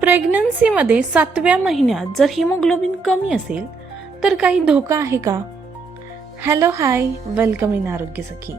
प्रेग्नन्सीमध्ये सातव्या महिन्यात जर हिमोग्लोबिन कमी असेल तर काही धोका आहे का? हॅलो हाय वेलकम इन आरोग्य सखी.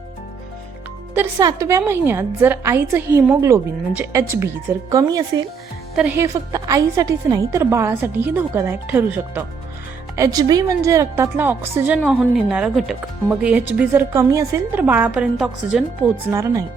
तर सातव्या महिन्यात जर आईचं हिमोग्लोबिन म्हणजे एच बी जर कमी असेल तर हे फक्त आईसाठीच नाही तर बाळासाठीही धोकादायक ठरू शकतं. एच बी म्हणजे रक्तातला ऑक्सिजन वाहून नेणारा घटक. मग एच बी जर कमी असेल तर बाळापर्यंत ऑक्सिजन पोहोचणार नाही.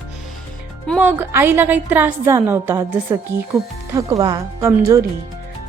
मग आईला काही त्रास जाणवतात जसं की खूप थकवा कमजोरी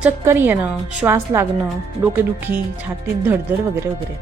चक्कर येणं श्वास लागणं डोकेदुखी छातीत धडधड वगैरे वगैरे.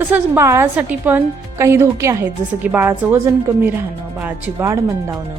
तसंच बाळासाठी पण काही धोके आहेत जसं की बाळाचं वजन कमी राहणं बाळाची वाढ मंदावणं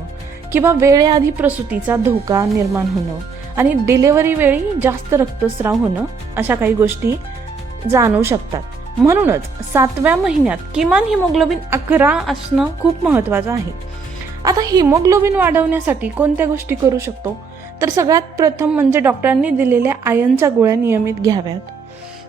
किंवा वेळेआधी प्रसूतीचा धोका निर्माण होणं आणि डिलेवरी वेळी जास्त रक्तस्राव होणं अशा काही गोष्टी जाणवू शकतात. म्हणूनच सातव्या महिन्यात किमान हिमोग्लोबिन अकरा असणं खूप महत्त्वाचं आहे. हिमोग्लोबिन वाढवण्यासाठी कोणत्या गोष्टी करू शकतो? तर सगळ्यात प्रथम म्हणजे डॉक्टरांनी दिलेल्या आयनच्या गोळ्या नियमित घ्याव्यात.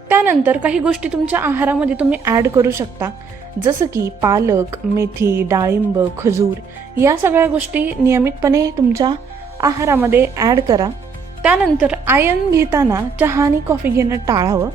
त्यानंतर काही गोष्टी तुमच्या आहारामध्ये तुम्ही ॲड करू शकता. जसं की पालक मेथी डाळिंब खजूर या सगळ्या गोष्टी नियमितपणे तुमच्या आहारामध्ये ॲड करा. त्यानंतर आयन घेताना चहा आणि कॉफी घेणं टाळावं.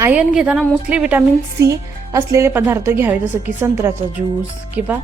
आयन घेताना मोस्टली विटॅमिन सी असलेले पदार्थ घ्यावे जसं की संत्र्याचा ज्यूस किंवा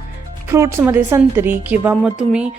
फ्रूट्समध्ये संत्री किंवा मग तुम्ही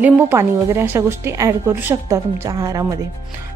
लिंबू पाणी वगैरे अशा गोष्टी ॲड करू शकता तुमच्या आहारामध्ये.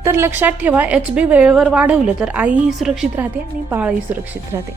तर लक्षात ठेवा एच बी वेळेवर वाढवलं तर आईही सुरक्षित राहते आणि बाळही सुरक्षित राहते.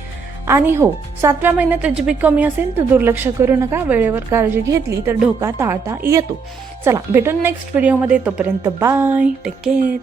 आणि हो सातव्या महिन्यात एच बी कमी असेल तर दुर्लक्ष करू नका. वेळेवर काळजी घेतली तर धोका टाळता येतो. चला भेटून नेक्स्ट व्हिडिओमध्ये तोपर्यंत बाय टेक केअर